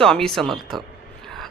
स्वामी समर्थ.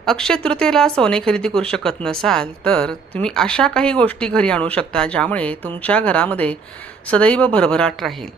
अक्षय तृतीयेला सोने खरेदी करू शकत नसाल तर तुम्ही अशा काही गोष्टी घरी आणू शकता ज्यामुळे तुमच्या घरामध्ये सदैव भरभराट राहील.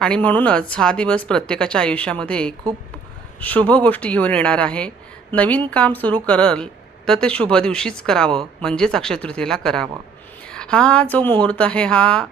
आणि म्हणूनच हा दिवस प्रत्येकाच्या आयुष्यामध्ये खूप शुभ गोष्टी घेऊन येणार आहे. नवीन काम सुरू करल तर ते शुभ दिवशीच करावं म्हणजेच अक्षय तृतीयेला करावं. हा जो मुहूर्त आहे हा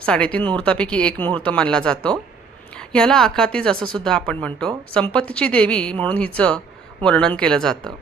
साडेतीन मुहूर्तापैकी एक मुहूर्त मानला जातो. ह्याला आखातीज असं सुद्धा आपण म्हणतो संपत्तीची देवी म्हणून हिचं वर्णन केलं जातं.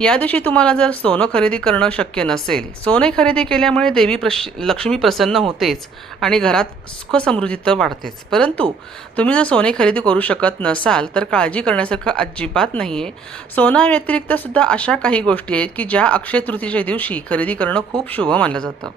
या दिवशी तुम्हाला जर सोनं खरेदी करणं शक्य नसेल सोने खरेदी केल्यामुळे देवी प्रश लक्ष्मी प्रसन्न होतेच आणि घरात सुख समृद्धी तर वाढतेच. परंतु तुम्ही जर सोने खरेदी करू शकत नसाल तर काळजी करण्यासारखं अजिबात नाही आहे सोनाव्यतिरिक्त सुद्धा अशा काही गोष्टी आहेत की ज्या अक्षय तृतीच्या दिवशी खरेदी करणं खूप शुभ मानलं जातं.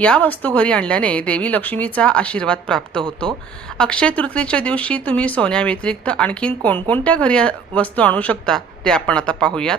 या वस्तू घरी आणल्याने देवी लक्ष्मीचा आशीर्वाद प्राप्त होतो. अक्षय तृतीयेच्या दिवशी तुम्ही सोन्याव्यतिरिक्त आणखीन कोणकोणत्या घरी वस्तू आणू शकता ते आपण आता पाहूयात.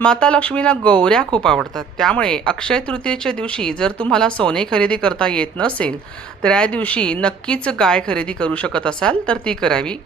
माता लक्ष्मीला गौऱ्या खूप आवडतात. त्यामुळे अक्षय तृतीयेच्या दिवशी जर तुम्हाला सोने खरेदी करता येत नसेल तर या दिवशी नक्कीच गाय खरेदी करू शकत असाल तर ती करावी.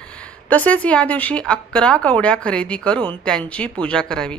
तसेच या दिवशी अकरा कवड्या खरेदी करून त्यांची पूजा करावी.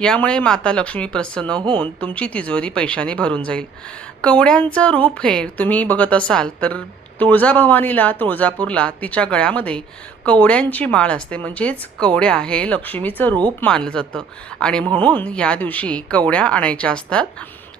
यामुळे माता लक्ष्मी प्रसन्न होऊन तुमची तिजोरी पैशाने भरून जाईल. कवड्यांचं रूप हे तुम्ही बघत असाल तर तुळजाभवानीला तुळजापूरला तिच्या गळ्यामध्ये कवड्यांची माळ असते. म्हणजेच कवड्या हे लक्ष्मीचं रूप मानलं जातं. आणि म्हणून या दिवशी कवड्या आणायच्या असतात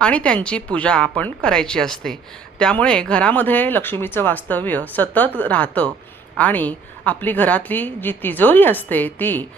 आणि त्यांची पूजा आपण करायची असते. त्यामुळे घरामध्ये लक्ष्मीचं वास्तव्य सतत राहतं आणि आपली घरातली जी तिजोरी असते ती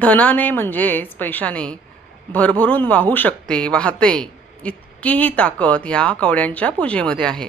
धनाने म्हणजेच पैशाने भरभरून वाहू शकते वाहते. इतकीही ताकद ह्या कवड्यांच्या पूजेमध्ये आहे.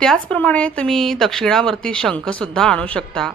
त्याचप्रमाणे तुम्ही दक्षिणावरती शंखसुद्धा आणू शकता.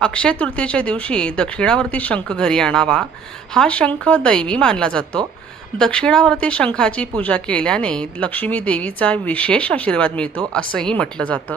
अक्षय तृतीयेच्या दिवशी दक्षिणावरती शंख घरी आणावा. हा शंख दैवी मानला जातो. दक्षिणावर्ती शंखाची पूजा केल्याने लक्ष्मी देवीचा विशेष आशीर्वाद मिळतो असंही म्हटलं जातं.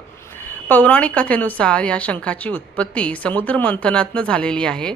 पौराणिक कथेनुसार या शंखाची उत्पत्ती समुद्र मंथनातनं झालेली आहे.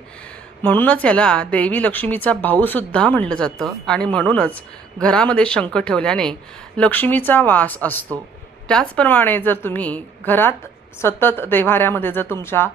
म्हणूनच याला देवी लक्ष्मीचा भाऊसुद्धा म्हणलं जातं आणि म्हणूनच घरामध्ये शंख ठेवल्याने लक्ष्मीचा वास असतो. त्याचप्रमाणे जर तुम्ही घरात सतत देव्हाऱ्यामध्ये जर तुमच्या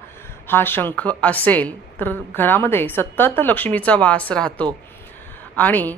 हा शंख असेल तर घरामध्ये सतत लक्ष्मीचा वास राहतो आणि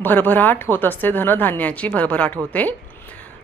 भरभराट होत असते धनधान्याची भरभराट होते.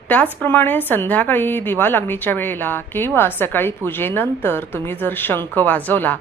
त्याचप्रमाणे संध्याकाळी दिवा लागणीच्या वेळेला किंवा सकाळी पूजेनंतर तुम्ही जर शंख वाजवला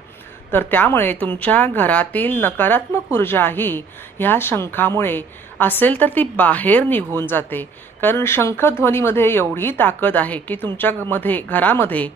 तर त्यामुळे तुमच्या घरातील नकारात्मक ऊर्जा ही ह्या शंखामुळे असेल तर ती बाहेर निघून जाते. कारण शंखध्वनीमध्ये एवढी ताकद आहे की तुमच्यामध्ये घरामध्ये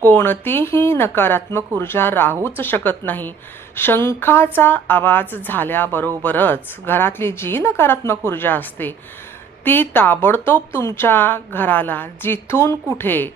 कोणतीही नकारात्मक ऊर्जा राहूच शकत नाही. शंखाचा आवाज झाल्याबरोबरच घरातली जी नकारात्मक ऊर्जा असते ती ताबडतोब तुमच्या घराला जिथून कुठे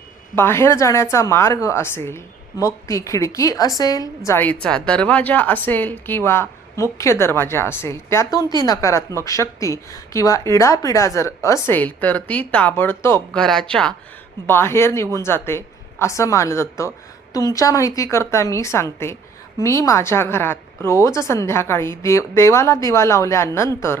बाहेर जाण्याचा मार्ग असेल मग ती खिडकी असेल जाळीचा दरवाजा असेल किंवा मुख्य दरवाजा असेल त्यातून ती नकारात्मक शक्ती किंवा इडापिडा जर असेल तर ती ताबडतोब घराच्या बाहेर निघून जाते असं मानलं जातं. तुमच्या माहितीकरता मी सांगते मी माझ्या घरात रोज संध्याकाळी देव देवाला दिवा लावल्यानंतर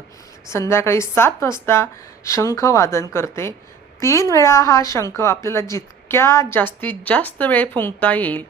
संध्याकाळी सात वाजता शंखवादन करते. तीन वेळा हा शंख आपल्याला जितक्या जास्तीत जास्त वेळ फुंकता येईल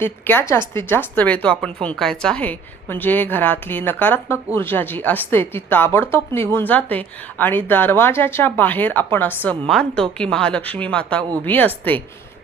तितक्या जास्तीत जास्त वेळ तो आपण फुंकायचा आहे. म्हणजे घरातली नकारात्मक ऊर्जा जी असते ती ताबडतोब निघून जाते आणि दरवाजाच्या बाहेर आपण असं मानतो की महालक्ष्मी माता उभी असते.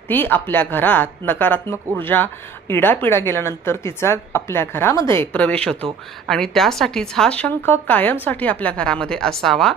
ती आपल्या घरात नकारात्मक ऊर्जा इडापिडा गेल्यानंतर तिचा आपल्या घरामध्ये प्रवेश होतो. आणि त्यासाठीच हा शंख कायमसाठी आपल्या घरामध्ये असावा.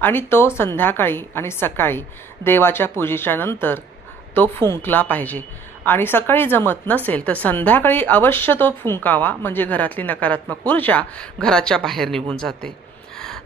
आणि तो संध्याकाळी आणि सकाळी देवाच्या पूजेच्या नंतर तो फुंकला पाहिजे. आणि सकाळी जमत नसेल तर संध्याकाळी अवश्य तो फुंकावा. म्हणजे घरातली नकारात्मक ऊर्जा घराच्या बाहेर निघून जाते.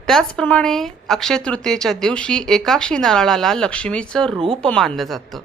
त्याचप्रमाणे अक्षय तृतीयेच्या दिवशी एकाक्षी नारळाला लक्ष्मीचं रूप मानलं जातं.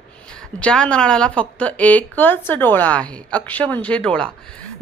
ज्या नारळाला फक्त एकच डोळा आहे अक्ष म्हणजे डोळा.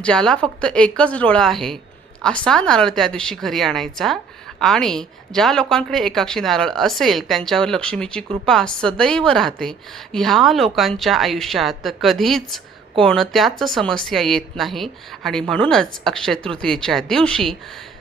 ज्याला फक्त एकच डोळा आहे असा नारळ त्या दिवशी घरी आणायचा आणि ज्या लोकांकडे एकाक्षी नारळ असेल त्यांच्यावर लक्ष्मीची कृपा सदैव राहते. ह्या लोकांच्या आयुष्यात कधीच कोणत्याच समस्या येत नाही आणि म्हणूनच अक्षय तृतीयेच्या दिवशी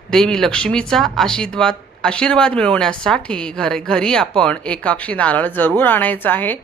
देवी लक्ष्मीचा आशीर्वाद आशीर्वाद मिळवण्यासाठी घर घरी आपण एकाक्षी नारळ जरूर आणायचं आहे.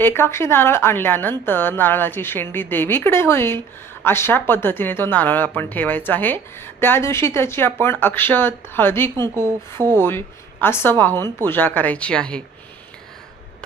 एकाक्षी नारळ आणल्यानंतर नारळाची शेंडी देवीकडे होईल अशा पद्धतीने तो नारळ आपण ठेवायचा आहे. त्या दिवशी त्याची आपण अक्षत हळदी कुंकू फूल असं वाहून पूजा करायची आहे.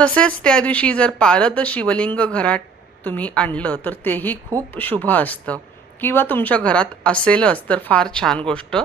तसेच त्या दिवशी जर पारद शिवलिंग घरात तुम्ही आणलं तर तेही खूप शुभ असतं. किंवा तुमच्या घरात असेलच तर फार छान गोष्ट.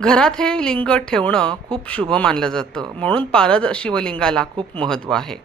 घरात हे लिंग ठेवणं खूप शुभ मानलं जातं. म्हणून पारद शिवलिंगाला खूप महत्त्व आहे.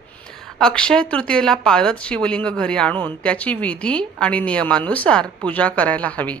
अक्षय तृतीयेला पारद शिवलिंग घरी आणून त्याची विधी आणि नियमानुसार पूजा करायला हवी.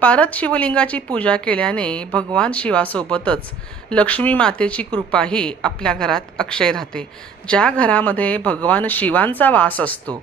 पारद शिवलिंगाची पूजा केल्याने भगवान शिवासोबतच लक्ष्मी मातेची कृपाही आपल्या घरात अक्षय राहते. ज्या घरामध्ये भगवान शिवांचा वास असतो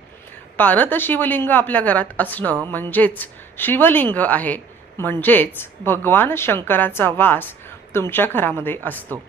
पारद शिवलिंग आपल्या घरात असणं म्हणजेच शिवलिंग आहे. म्हणजेच भगवान शंकराचा वास तुमच्या घरामध्ये असतो.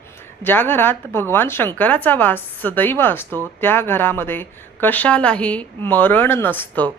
ज्या घरात भगवान शंकराचा वास सदैव असतो त्या घरामध्ये कशालाही मरण नसतं.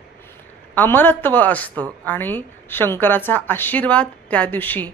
अमरत्व असतं आणि शंकराचा आशीर्वाद त्या दिवशी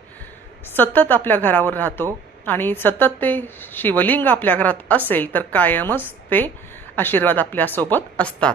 सतत आपल्या घरावर राहतो. आणि सतत ते शिवलिंग आपल्या घरात असेल तर कायमच ते आशीर्वाद आपल्यासोबत असतात.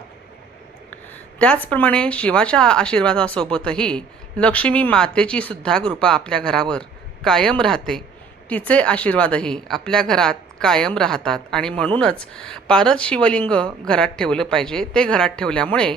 त्याचप्रमाणे शिवाच्या आशीर्वादासोबतही लक्ष्मी मातेची सुद्धा कृपा आपल्या घरावर कायम राहते. तिचे आशीर्वादही आपल्या घरात कायम राहतात. आणि म्हणूनच पारद शिवलिंग घरात ठेवलं पाहिजे. ते घरात ठेवल्यामुळे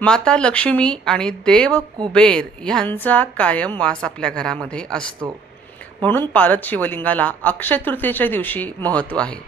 माता लक्ष्मी आणि देव कुबेर ह्यांचा कायम वास आपल्या घरामध्ये असतो. म्हणून पारद शिवलिंगाला अक्षय तृतीयेच्या दिवशी महत्त्व आहे.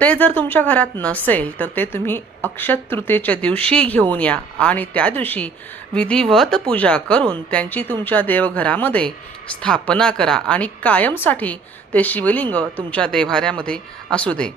ते जर तुमच्या घरात नसेल तर ते तुम्ही अक्षय तृतीयेच्या दिवशी घेऊन या आणि त्या दिवशी विधिवत पूजा करून त्यांची तुमच्या देवघरामध्ये स्थापना करा आणि कायमसाठी ते शिवलिंग तुमच्या देव्हाऱ्यामध्ये असू दे.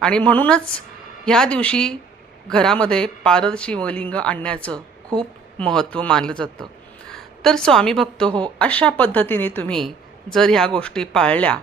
आणि म्हणूनच ह्या दिवशी घरामध्ये पारद शिवलिंग आणण्याचं खूप महत्त्व मानलं जातं. तर स्वामी भक्त हो अशा पद्धतीने तुम्ही जर ह्या गोष्टी पाळल्या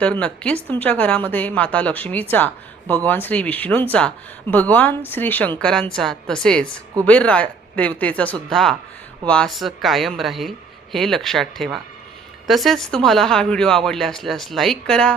तर नक्कीच तुमच्या घरामध्ये माता लक्ष्मीचा भगवान श्री विष्णूंचा भगवान श्री शंकरांचा तसेच कुबेर रा देवतेचा सुद्धा वास कायम राहील हे लक्षात ठेवा. तसेच तुम्हाला हा व्हिडिओ आवडला असल्यास लाईक करा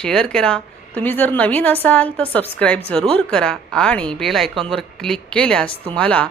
शेअर करा. तुम्ही जर नवीन असाल तर सबस्क्राईब जरूर करा आणि बेल आयकॉनवर क्लिक केल्यास तुम्हाला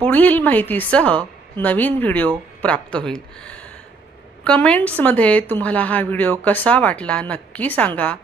पुढील माहितीसह नवीन व्हिडिओ प्राप्त होईल. कमेंट्समध्ये तुम्हाला हा व्हिडिओ कसा वाटला नक्की सांगा.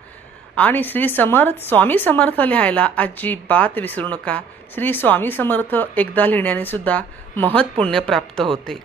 आणि श्री समर्थ स्वामी समर्थ लिहायला अजिबात विसरू नका. श्री स्वामी समर्थ एकदा लिहिण्याने सुद्धा महत्पुण्य प्राप्त होते.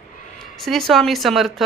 श्री स्वामी समर्थ.